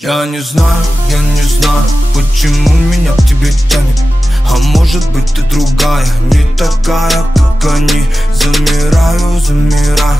Я не знаю, я не знаю, почему меня к тебе тянет. А может быть ты другая, не такая, как они. Замираю, замираю,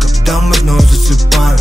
когда мы вновь засыпаем.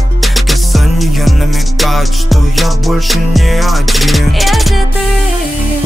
Касание намекает, что я больше не один. Если ты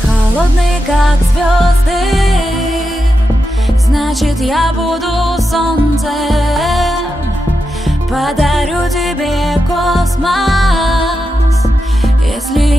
холодный, как звезды. Значит, я буду солнцем Подарю тебе космос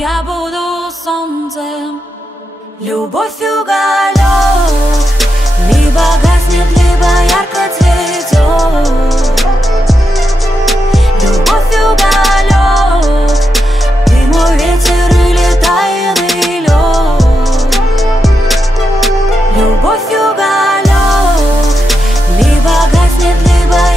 я буду солнцем. Любовь уголек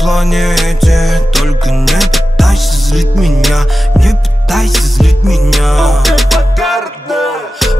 планете. Только не пытайся злить меня, не пытайся злить меня.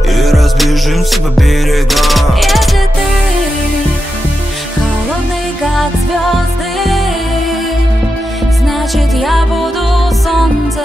И разбежимся по берегам. Если ты холодный, как звезды Значит, я буду солнцем.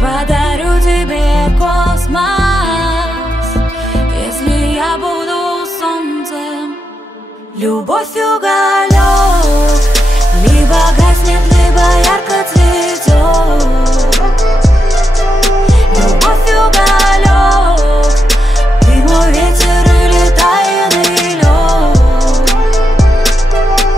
Подарю тебе космос Любовь уголек, либо